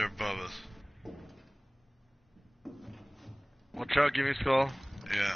They're above us. Watch out, give me skull. Yeah.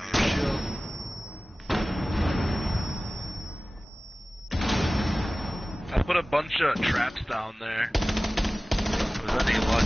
I put a bunch of traps down there. Was that any luck?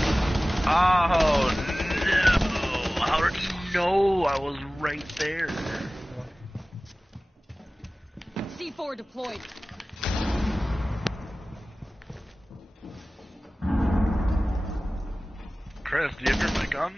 Oh no! How did you know I was right there? C4 deployed. Chris, do you have your mic on?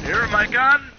Do you have your mic on?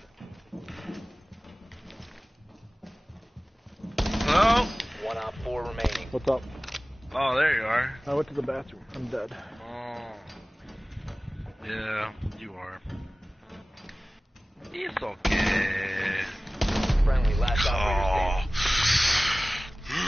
Hello? One op four remaining. What's up? Oh, there you are. I went to the bathroom. I'm dead. Oh. Yeah, you are. It's okay. Friendly last Oh. operator standing.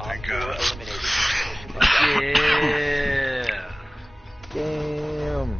Op Thank God. eliminated. Mission success. Yeah. Damn.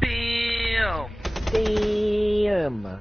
Damn. Damn.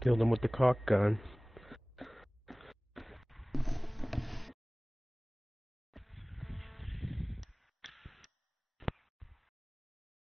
Killed him with the cock gun.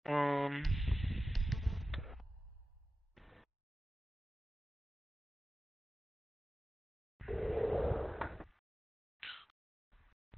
Um.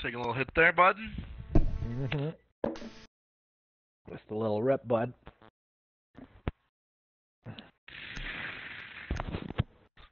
Take a little hit there, bud. hmm Just a little rip, bud.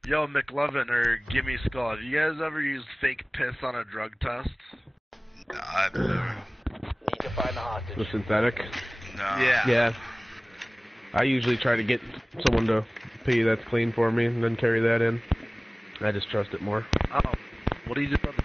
Yo, McLovin or Gimme Skull, have you guys ever used fake piss on a drug test? Nah, I've never. Need to find the hostage. The synthetic. Nah. Yeah. I usually try to get someone to pee that's clean for me and then carry that in. I just trust it more. Oh, what do you do about the...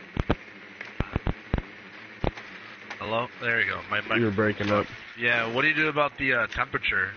Hello? There you go. My mic. You were breaking up. Yeah, what do you do about the uh, temperature?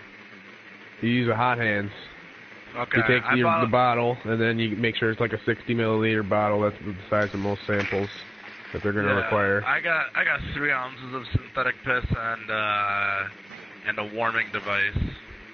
You use a hot hands. Okay, You take I your, bought- the bottle and then you make sure it's like a 60 milliliter bottle. That's the size of most samples that they're gonna Yeah, require. I got I got three ounces of synthetic piss and uh and a warming device.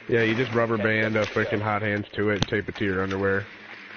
Yeah, you just rubber band a freaking hot hands to it and tape it to your underwear.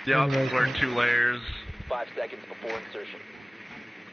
Yep, Anyways, wear two layers. Five seconds before insertion.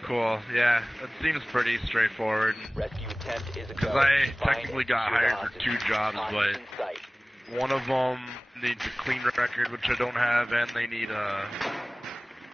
Cool. Yeah, it seems pretty straightforward. Rescue attempt is Because. I technically got hired for two jobs, but one of them needs a clean record, which I don't have, and they need a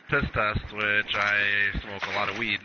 piss test, which I smoke a lot of weed.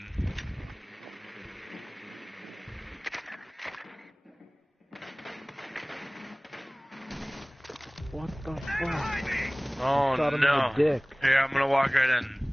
What the fuck? Oh Shot him no! in the dick. Here, I'm gonna walk right in.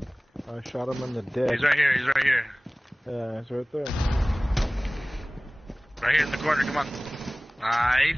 I shot him in the dick. He's right here. He's right here. Yeah, he's right there. Right here in the corner. Come on. Nice.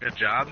Good job.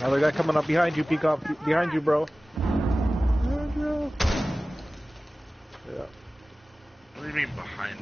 Another guy coming up behind you, Peacock. Be- Behind you, bro. Behind you. Yeah. What do you mean behind?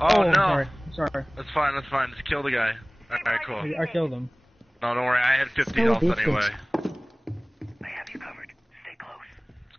Oh, oh no. Sorry, sorry. That's fine. That's fine. Just kill the guy. All right, cool. I, I killed him. No, don't worry. I had 50 Oh, health decent. anyway.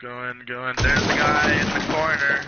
Let's go in, go in. There's the guy in the corner.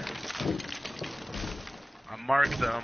I marked him.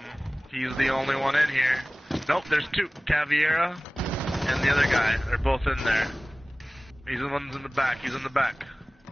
He's the only one in here. Nope, there's two. Caveira and the other guy. They're both in there. He's the one's in the back. He's in the back.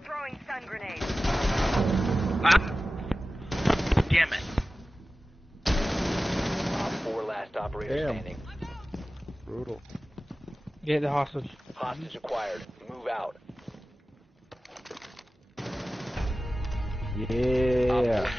Throwing stun grenade. Ah! Damn it. Op four last operator Damn. standing. Brutal. Get the hostage. Hostage acquired. Move out. Yeah.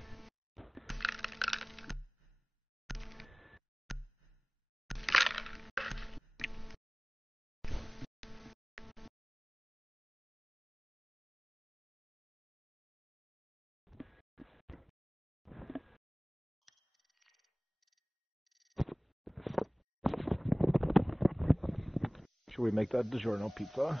Should we make that DiGiorno pizza?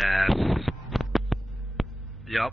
Yes. Yep.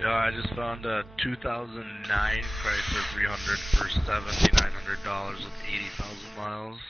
Yeah, I just found a 2009 Chrysler 300 for $7,900 with 80,000 miles.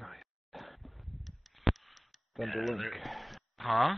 Nice. Send Yeah, the link. Huh?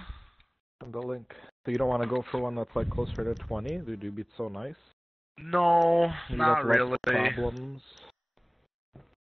Send the link. So you don't want to go for one that's like closer to 20? Would you be so nice? No, You not really. Problems.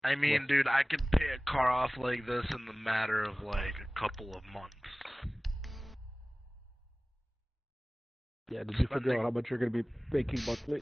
I mean, dude, I could pay a car off like this in the matter of like a couple of months. Yeah. Did you figure out how much you're gonna be making monthly?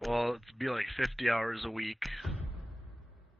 Well, it'd be like 50 hours a week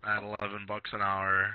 at 11 bucks an hour.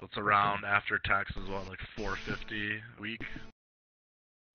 It's around after taxes, what, like 450 a week?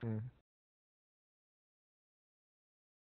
Hmm.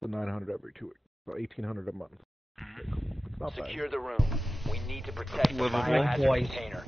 So 900 every two weeks. So 1800 a month. Mhm. It's not Secure the room. We need to protect the Livable. biohazard Boys. container.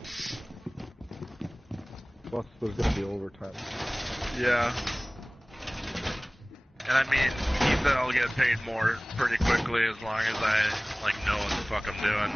Plus, there's gonna be overtime. Yeah. And I mean, he said I'll get paid more pretty quickly as long as I like know what the fuck I'm doing.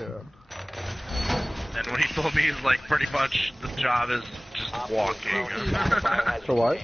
Yeah. And when he told me, he's like, pretty much the job is just Op walking. drone is on the biohazard So what?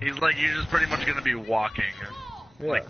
he's like, you're just pretty much gonna be walking. Yeah. Like-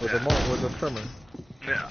with yeah. a with a trimmer. Yeah.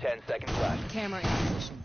Ten seconds left. Camera in position.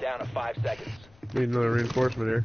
Down to five seconds. Need another reinforcement here.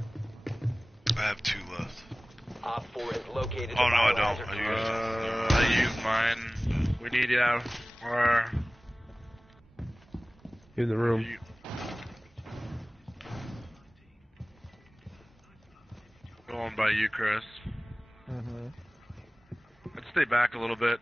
I have two left. Op 4 has located Oh, no, I don't. I container. Uh, I used mine. We need you. Or In the room. Going by you, Chris. Mm-hmm. Let's stay back a little bit.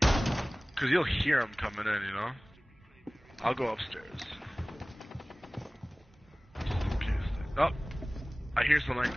Cause you'll hear them coming in, you know? I'll go upstairs. Oh! I hear something.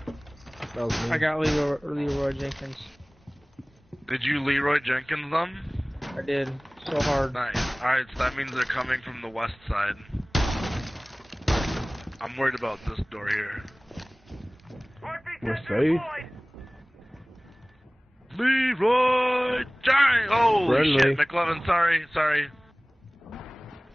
That was me. I got Leroy, Leroy Jenkins. Did you Leroy Jenkins them? I did. So hard. Nice. Alright, so that means they're coming from the west side. I'm worried about this door here. We're safe. Leroy Jenkins! Oh Friendly. shit, McLovin, sorry, sorry.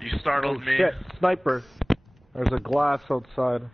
You startled oh, me. shit! Sniper. There's a Glaz outside.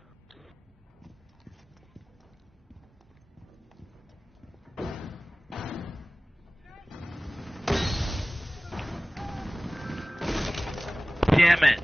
Damn it!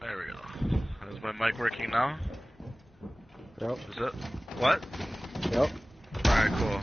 There we go. Is my mic working now? Yep. Is it? What? Yep. Alright, cool.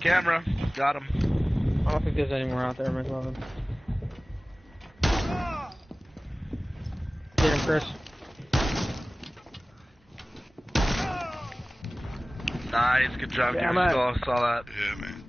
Camera. Got him. I don't think there's any more out there, McLovin. Get him, Chris. Nice. Good job. Damn Give it. Saw that. Yeah, man.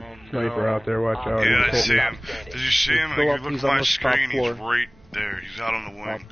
Oh, Sniper out there, watch out. Yeah, I see him. Did you see him? He's If you look at on my the top screen, he's floor. right there. He's out on the wing.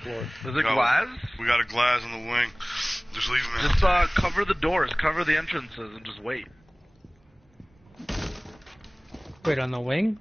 Is it Go. Glaz? We got a Glaz on the wing. Just leave him in. Just uh, cover the doors, cover the entrances, and just wait. Wait, on the wing?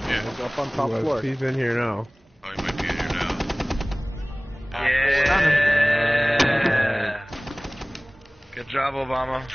Yeah. He's up on top Well, floor. He's in here now. Oh, he might be in here now. Yeah. Good job, Obama.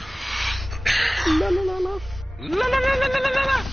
La la la la la la la.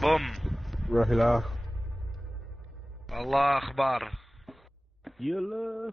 Boom. Rahila. Allah Akbar. Yalla.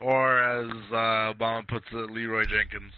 Or as uh, Obama puts it, Leroy Jenkins.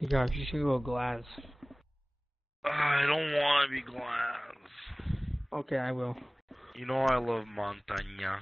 You got, you should go Glaz. I don't want to be Glaz. Okay, I will. You know I love Montagne.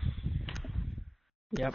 Yep.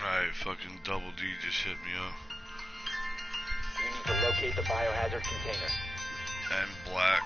Alright, fucking Double D just hit me up. You need to locate the biohazard container. And Black.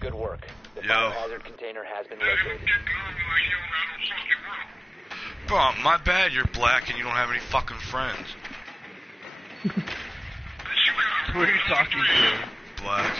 Good work. The Yo. biohazard container has been located. Bro, my bad you're black and you don't have any fucking friends. Who are you talking to? Black.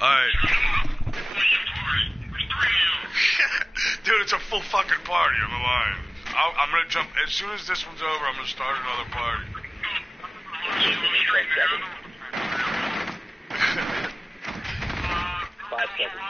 Alright. Dude, it's a full fucking party on the line. I'll, I'm gonna jump as soon as this one's over. I'm gonna start another party. Ten seconds. Five seconds.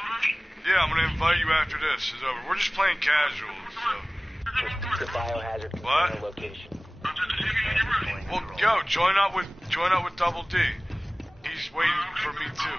Yeah, I'm gonna invite you after this is over. We're just playing casual, so. Proceed biohazard What? location. Well, go join up with join up with Double D. He's waiting for me too.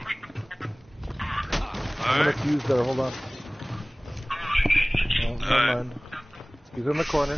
I'm gonna Alright. fuse there. Hold on. Oh, never Alright. mind. He's in the corner.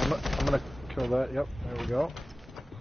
I'm, I'm gonna kill that. Yep. There we go.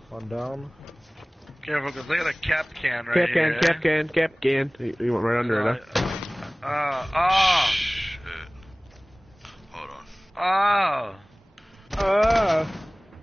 One down. Careful, because look at a cap can right cap here. can, cap can, cap can. You, you went right under it, huh? Uh, oh, Shit. Hold on. oh, Ah!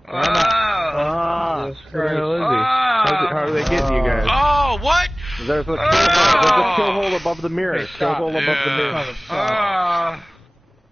oh. Ah! Jesus Who the hell is he? Ah! How's it, how are they getting you guys? Oh, what? There's a, kill hole, there's a kill hole above the mirror. Kill stop. hole above the mirror. Ah,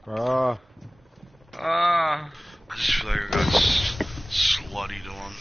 Ah. ah, I just feel like I got s- sluttied on.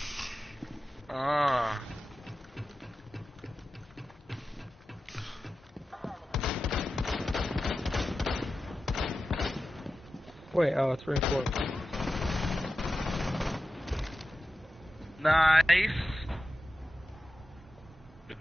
ah. Wait, oh, it's reinforced. Nice.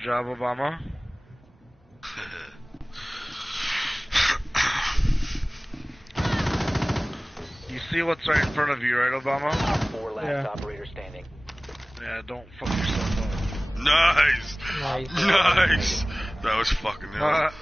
Good job, Obama. You see what's right in front of you, right, Obama? Four last Yeah. operator standing. Yeah, don't fuck yourself up. nice. Nice. Nice. That was fucking Uh, nice.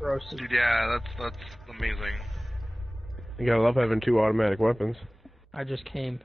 Roasted. dude, yeah, that's that's amazing. You gotta love having two automatic weapons. I just came.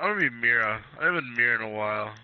I'm gonna be Mira. I haven't been Mira in a while.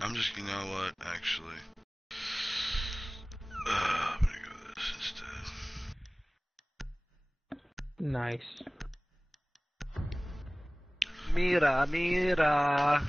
I'm just, you know what, actually. Uh, I'm gonna go with this instead. Nice. Mira, Mira.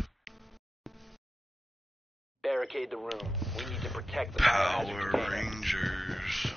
Barricade the room. We need to protect the Power biohazard. Rangers.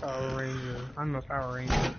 Power Ranger. I'm a Power Ranger.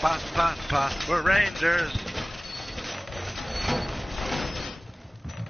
Pa, pa, pa. We're Rangers.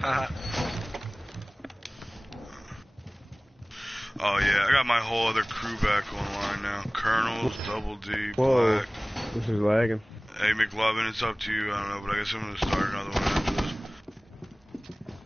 Haha. Oh yeah, I got my whole other crew back online now. Colonels, Double D, Whoa. Black. This is lagging. Hey McLovin, it's up to you. I don't know, but I guess I'm gonna start another one after this.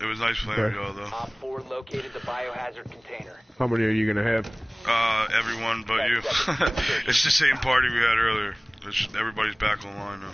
It was nice playing with Okay. y'all though. Op 4 located the biohazard container. How many are you gonna have? Uh, everyone but you. it's the same party we had earlier. It's just, everybody's back online now.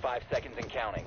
Five seconds and counting.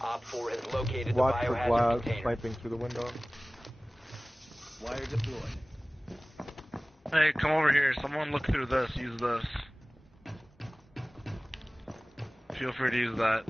Op 4 has located the Watch for biohazard glass container. sniping through the window. Wire deployed. Hey, come over here. Someone look through this. Use this. Feel free to use that.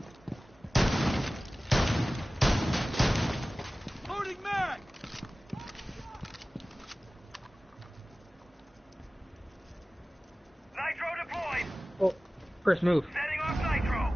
Nitro deployed. Oh, Chris, move. Setting off nitro.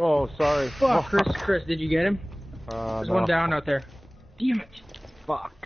Oh, sorry. Fuck, Chris, Chris, did you get him? Uh, There's no. one down out there. Damn it. Fuck.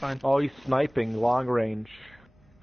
That's fine. Oh, he's sniping long range.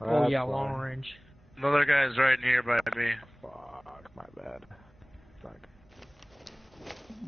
oh, yeah, why. long range. Another guy's right here by me. Fuck, my bad. Fuck.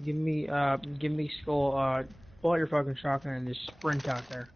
Give me, uh, give me skull, uh, pull out your fucking shotgun and just sprint out there.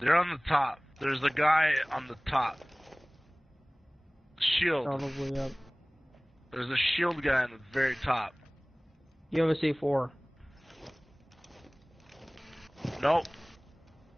They're on the top. There's a guy on the top. Shield. Probably up. There's a shield guy on the very top. You have a C4. Nope.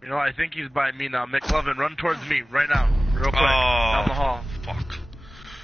You know, I think he's by me now. McLovin, run towards me right now. Real quick. Oh. Down the hall. Fuck.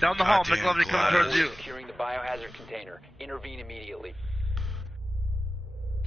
Down the hall. Goddamn McLovin, come towards you. Securing the biohazard container. Intervene immediately.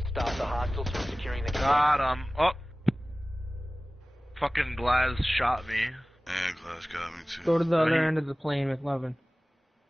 Stop the hostiles from securing the container. Got him. Oh. Fucking Glaz shot me. And Glaz got me too. Go to the Right. other end of the plane, McLovin.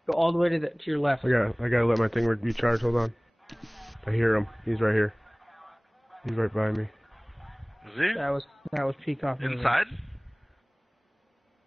Go all the way to the to your left. I gotta, I gotta let my thing re- recharge. Hold on. I hear him. He's right here. He's right by me. Is he? That was that was Peacock moving. Inside?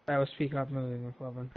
That was Peacock moving, McLovin.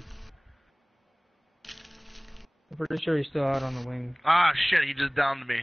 I'm pretty sure he's still out on the wing. Ah, shit, he just downed me.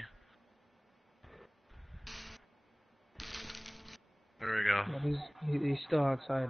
There we go. Yeah, he's he, he's still outside.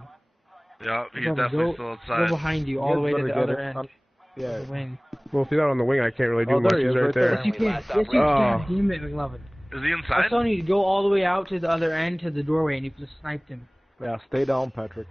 Yeah, he's Go- definitely go- still Go outside. behind you, all You the way to the other it. end Yeah. the wing. Well, if he's not on the wing, I can't really do Oh, much. he He's right right there. there. Yes, you can. Last Yes, you operator. Oh. can. Damn it, McLovin. Is he I was inside? telling you to go all the way out to the other end to the doorway, and you just sniped him. Yeah, stay down, Patrick.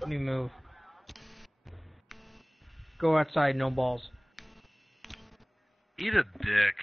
Let me move. Go outside, no balls. Eat a dick.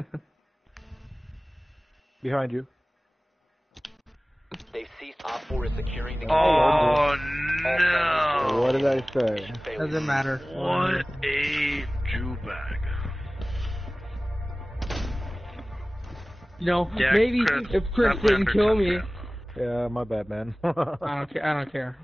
Behind you. They've ceased Op 4 is securing the Oh, no! What did I say? Doesn't matter. What a Jew bag. You know, Yeah, maybe Chris, if Chris didn't kill me, understand Yeah, my bad, man. I don't care. I don't care.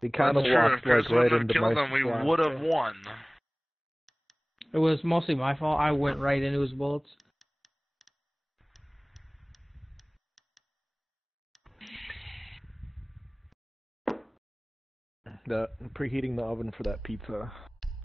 he kind of That's. If walked Chris like right into my him, we would have won. It was mostly my fault. I went right into his bullets. The preheating the oven for that pizza.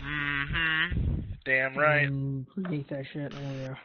Mm-hmm. Damn right. Mm, preheat that shit. Oh yeah.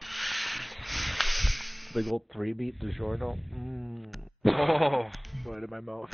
Big old three beat DiGiorno. Mmm. Oh, Right in my mouth.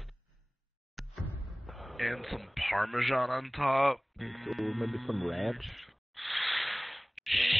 and some Parmesan on top. So maybe some ranch.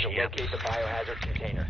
to locate the biohazard container.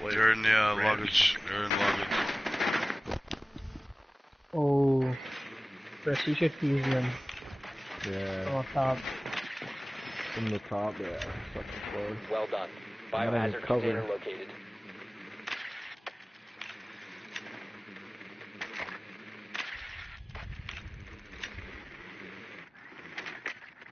You're in the uh, luggage. You're in luggage. Oh. Chris, you should fuse them Yeah. on top. From the top, yeah. Second floor. Well done. Biohazard container located.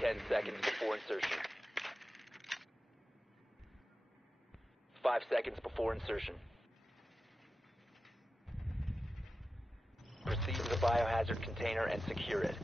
Ten seconds before insertion. Five seconds before insertion. Proceed to the biohazard container and secure it.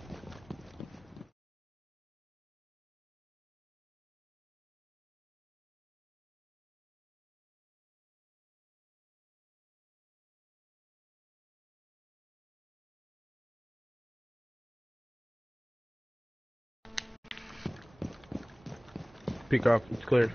Peek off. It's clear.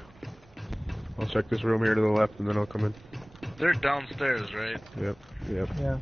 I'll check this room here to the left, and then I'll come in. They're downstairs, right? Yep. Yep. Yeah.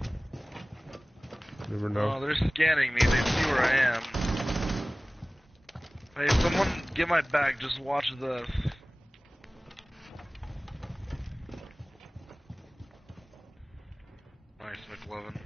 Never know. Oh, they're scanning me. They see where I am. Hey, someone get my bag. Just watch this. Nice, McLovin.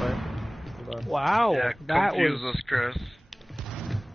Right. Hold on. Wow. yeah, that confuse was. us, Chris.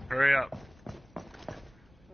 Hurry up.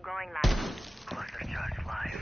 Going live. Cluster charge live.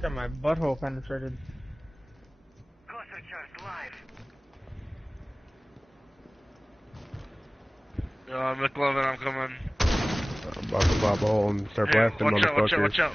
Got my butthole penetrated. Cluster charge live. Uh, McLovin, I'm coming. I'm about to pop a hole and start Hey, blasting watch out, watch out, watch out.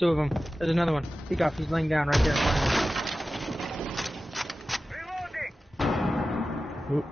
Two of them. There's another one. Peek off. He's laying down right there in front of me. Reloading. Oop.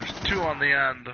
There's two on the end.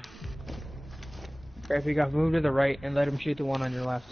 Okay, Peek off. Move to the right and let him shoot the one on your left.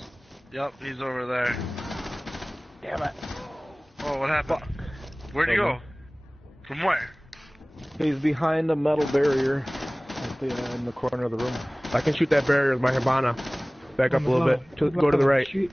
Yep, he's over there. Damn it. Oh, what happened? Where'd he go? From where? He's behind a metal barrier at the, uh, in the corner of the room. I can shoot that barrier with my Hibana. Back up a little bit. To, go to the right. Shoot.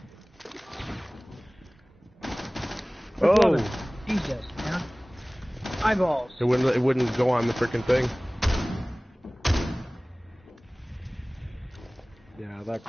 Oh! Jesus, man. Eyeballs. It wouldn't. It wouldn't go on the freaking thing. Yeah, that.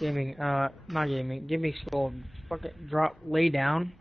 Gaming, uh, not gaming. Give me skull. Fucking drop, lay down,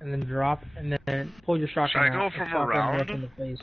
and then drop, and then pull your shotgun Should I go out and from around? in the face.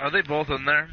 Are they both in there?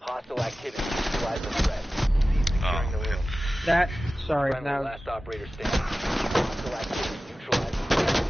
Hostile activity. Neutralize the threat. Cease the Oh, okay. That, sorry, Friendly that was, last operator standing. Hostile activity. Neutralize the threat.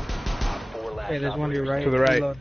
Op 4 last hey, there's one to your right. To the right. Reload.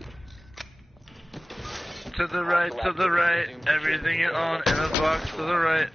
To the right, to the right. Everything you own in a box to the right.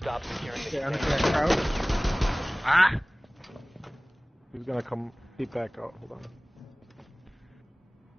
Stop securing the Okay, under container. that crouch. Ah! He's gonna come peep back out. Hold on.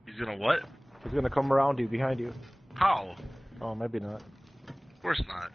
He's gonna what? He's gonna come around you, behind you. How? Oh, maybe not. Of course not.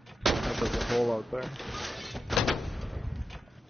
There's a hole out there.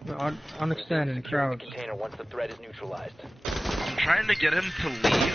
No, un- unextend and the crouch. container once the threat is neutralized. I'm trying to get him to leave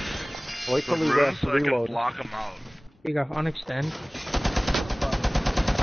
Wait the till he room has to so I can block him out. You got unextend.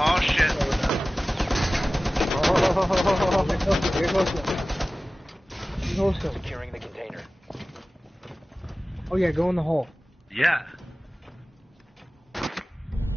Oh shit. Oh, Here goes him. Here goes him. Securing the container. Oh yeah, go in the hole. Yeah.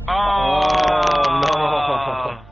Oh, oh no.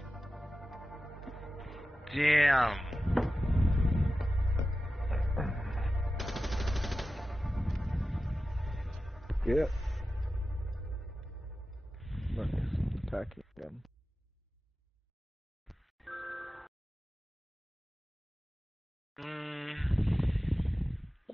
Damn. yeah. Nice. Attacking them. Mm.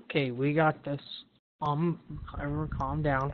Okay, we got this. Um, everyone calm down.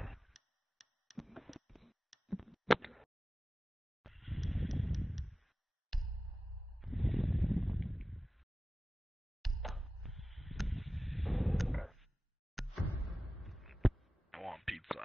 I want pizza.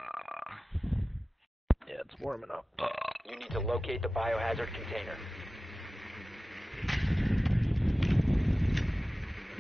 Yeah, it's warming up. You need to locate the biohazard container.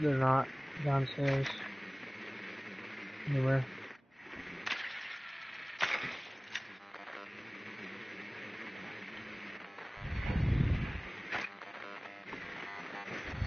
They're not downstairs. Anywhere.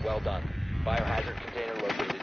Well done. Biohazard container located.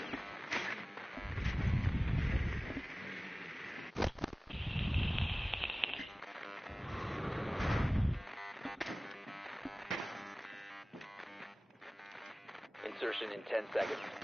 Insertion in 10 seconds.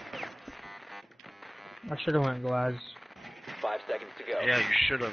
I should have went Glaz. 5 seconds to go. yeah, you should have.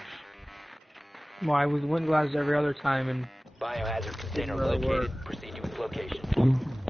Well, I was went Glaz every other time, and Biohazard container really located. Proceed to its location. Mm-hmm.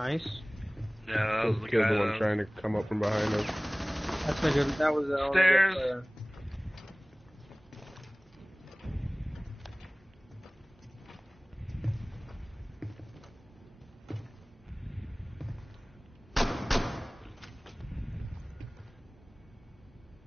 Nice. Yeah, that was Those the kids the one trying to come up from behind us. That's a good. That was the Stairs.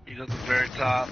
He's at the very top.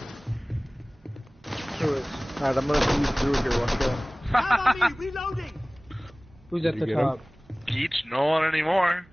Who is? Alright, I'm gonna see through here. Watch out. Who's at Did the you get him? Top? Peach, no one anymore.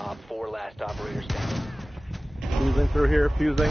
Op 4 last operator standing. Fusing through here. Fusing.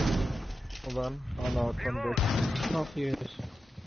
Hold on. Oh no, it's one big. No fuse.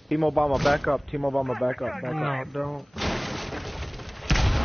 Team Obama, back up. Team Obama, back up. Back No, up. don't.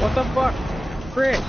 What the fuck, Chris?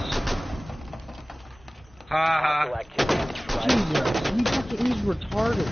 Ha ha. Activity neutralized. Jesus, he fucking he's retarded.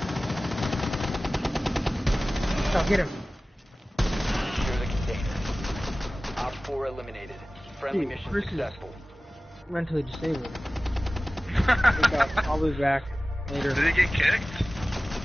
Now get him. Secure the container. Op 4 eliminated. Friendly Dude, mission Chris is- successful. Mentally disabled. I'll be back later. Did he get kicked?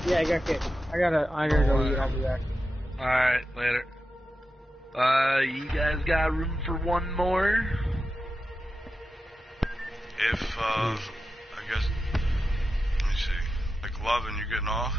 Yeah, I got kicked. I gotta. I gotta go. I'll be back. Alright, later. Uh, you guys got room for one more? If, uh, I guess, let me see. Like, Lovin, you getting off?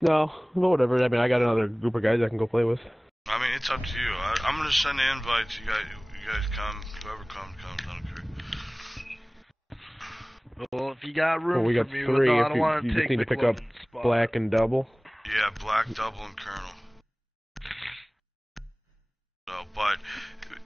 No, well, whatever. I mean, I got another group of guys I can go play with. I mean, it's up to you. I, I'm gonna send the invites. You guys, you guys come. Whoever comes, comes. I don't care. Well, if you got room Well, we got for me, three. Well, no, I If don't you, want you to just need to pick up spot. black and double. Yeah, Black Double and Colonel. No, but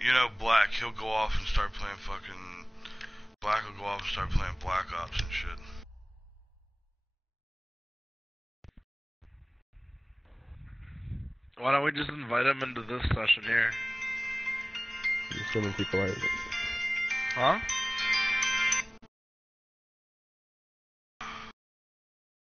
you know, Black, he'll go off and start playing fucking. Black will go off and start playing Black Ops and shit. Why don't we just invite him into this session here? Many people out. Huh?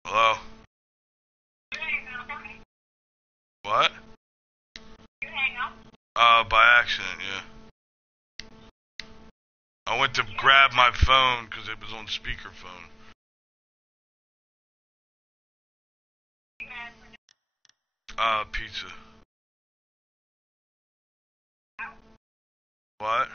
Hello. What? Uh, by accident, yeah. I went to grab my phone because it was on speakerphone. Uh, pizza. What?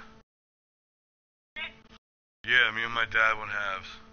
Yeah, me and my dad would have.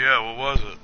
Yeah, what was it?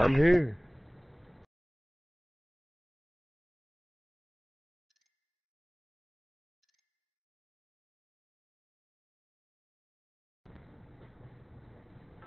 I'm here.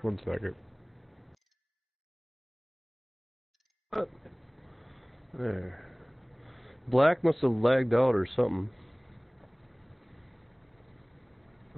One second. There. Black must have lagged out or something.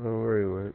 Oh,